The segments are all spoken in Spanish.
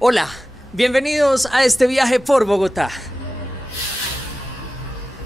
Hola, bienvenidos a este viaje por Bogotá.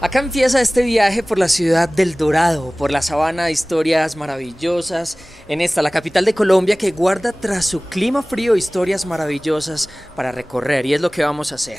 Acá empieza este viaje por la ciudad del Dorado, por la sabana de historias maravillosas, en esta, la capital de Colombia, que guarda tras su clima frío historias maravillosas para recorrer, y es lo que vamos a hacer.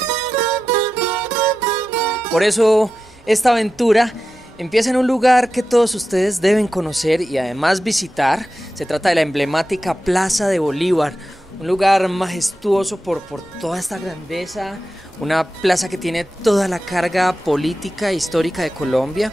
Por eso, esta aventura empieza en un lugar que todos ustedes deben conocer y además visitar. Se trata de la emblemática Plaza de Bolívar, un lugar majestuoso por, por toda esta grandeza, una plaza que tiene toda la carga política e histórica de Colombia,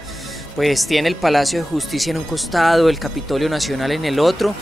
pues tiene el Palacio de Justicia en un costado, el Capitolio Nacional en el otro,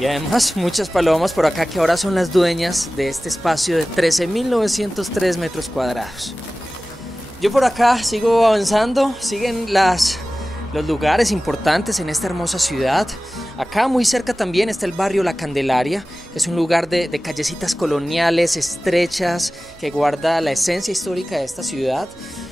y además muchas palomas por acá que ahora son las dueñas de este espacio de 13.903 metros cuadrados. Yo por acá sigo avanzando, siguen las los lugares importantes en esta hermosa ciudad. Acá muy cerca también está el barrio La Candelaria, que es un lugar de, callecitas coloniales estrechas que guarda la esencia histórica de esta ciudad.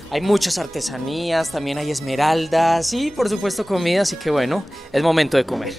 Hay muchas artesanías, también hay esmeraldas y por supuesto comida, así que bueno, es momento de comer.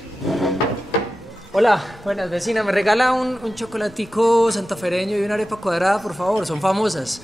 Hola, buenas vecina, ¿me regala un, un chocolatico santafereño y una arepa cuadrada, por favor? Son famosas.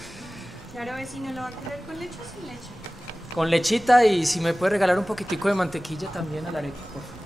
Claro, vecino, ¿lo va a querer con leche o sin leche? Con lechita y si me puede regalar un poquitico de mantequilla también a la arepa, por favor.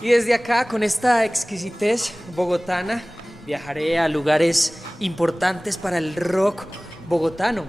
Y desde acá, con esta exquisitez bogotana, viajaré a lugares importantes para el rock bogotano.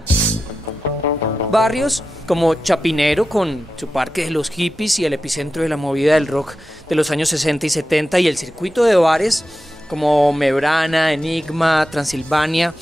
Barrios como Chapinero, con su parque de los hippies y el epicentro de la movida del rock de los años 60 y 70, y el circuito de bares como Mebrana, Enigma, Transilvania,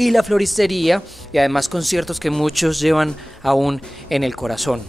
y la floristería y además conciertos que muchos llevan aún en el corazón.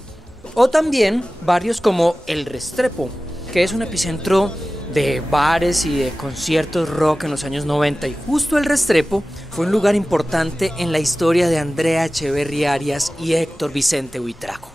O también barrios como El Restrepo, que es un epicentro de bares y de conciertos rock en los años 90 y justo El Restrepo fue un lugar importante en la historia de Andrea Echeverri Arias y Héctor Vicente Huitrago.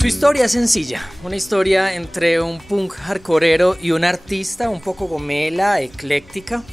Su historia es sencilla, una historia entre un punk hardcoreero y un artista un poco gomela, ecléctica,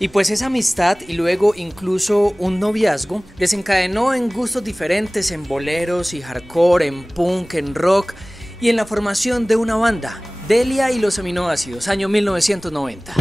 y pues esa amistad y luego incluso un noviazgo desencadenó en gustos diferentes en boleros y hardcore, en punk, en rock y en la formación de una banda, Delia y los aminoácidos, año 1990.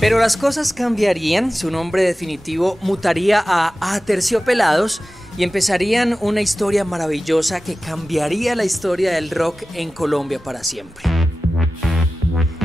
Pero las cosas cambiarían, su nombre definitivo mutaría a Aterciopelados y empezarían una historia maravillosa que cambiaría la historia del rock en Colombia para siempre.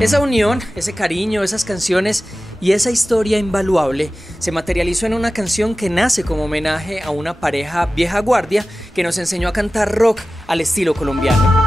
Esa unión, ese cariño, esas canciones y esa historia invaluable se materializó en una canción que nace como homenaje a una pareja vieja guardia que nos enseñó a cantar rock al estilo colombiano.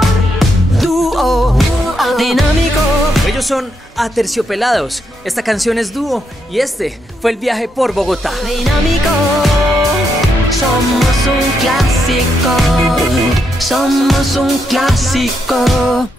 Ellos son Aterciopelados. Esta canción es dúo y este fue el viaje por Bogotá. Dinámico. Somos un clásico. Somos un clásico.